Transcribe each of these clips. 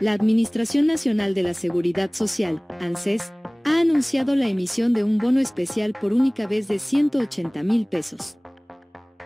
La Administración Nacional de la Seguridad Social, ANSES, ha anunciado la emisión de un bono especial por única vez de 180 mil pesos.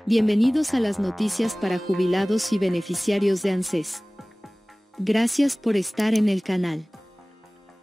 Bienvenidos a las noticias para jubilados y beneficiarios de ANSES. Gracias por estar en el canal.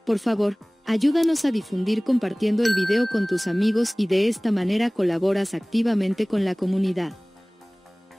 Por favor, ayúdanos a difundir compartiendo el video con tus amigos y de esta manera colaboras activamente con la comunidad.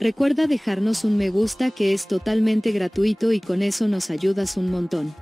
Recuerda dejarnos un me gusta que es totalmente gratuito y con eso nos ayudas un montón.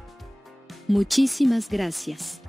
Muchísimas gracias.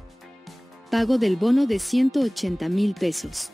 Pago del bono de 180 mil pesos.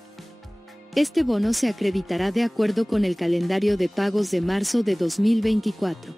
Este bono se acreditará de acuerdo con el calendario de pagos de marzo de 2024.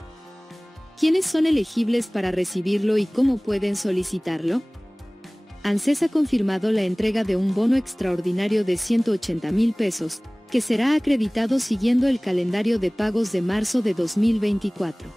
¿Quiénes son elegibles para recibirlo y cómo pueden solicitarlo? ANSES ha confirmado la entrega de un bono extraordinario de 180 mil pesos, que será acreditado siguiendo el calendario de pagos de marzo de 2024.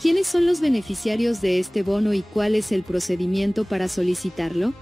¿Quiénes son los beneficiarios de este bono y cuál es el procedimiento para solicitarlo?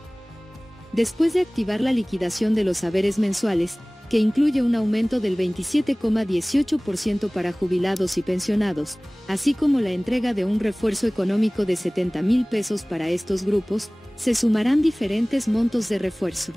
Después de activar la liquidación de los saberes mensuales, que incluye un aumento del 27,18% para jubilados y pensionados, así como la entrega de un refuerzo económico de 70 mil pesos para estos grupos, se sumarán diferentes montos de refuerzo.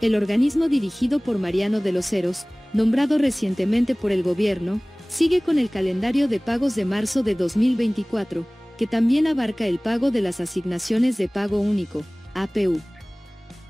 El organismo dirigido por Mariano de los Heros, nombrado recientemente por el gobierno, sigue con el calendario de pagos de marzo de 2024, que también abarca el pago de las asignaciones de pago único, APU.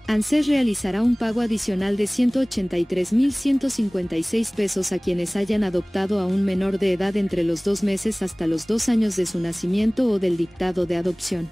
ANSES realizará un pago adicional de 183.156 pesos a quienes hayan adoptado a un menor de edad entre los dos meses hasta los dos años de su nacimiento o del dictado de adopción.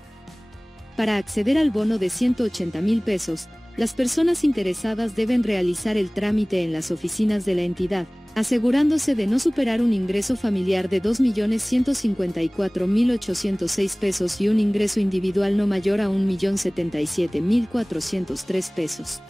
Para acceder al bono de 180.000 pesos, las personas interesadas deben realizar el trámite en las oficinas de la entidad, asegurándose de no superar un ingreso familiar de 2.154.806 pesos y un ingreso individual no mayor a 1.077.403 pesos.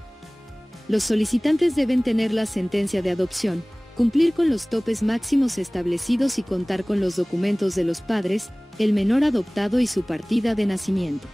Los solicitantes deben tener la sentencia de adopción, cumplir con los topes máximos establecidos y contar con los documentos de los padres, el menor adoptado y su partida de nacimiento.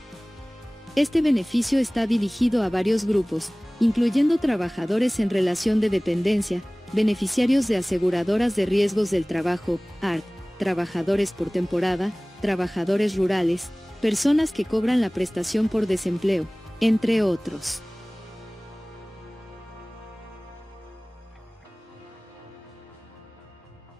Este beneficio está dirigido a varios grupos, incluyendo trabajadores en relación de dependencia, beneficiarios de aseguradoras de riesgos del trabajo, ART, trabajadores por temporada, trabajadores rurales, personas que cobran la prestación por desempleo, entre otros.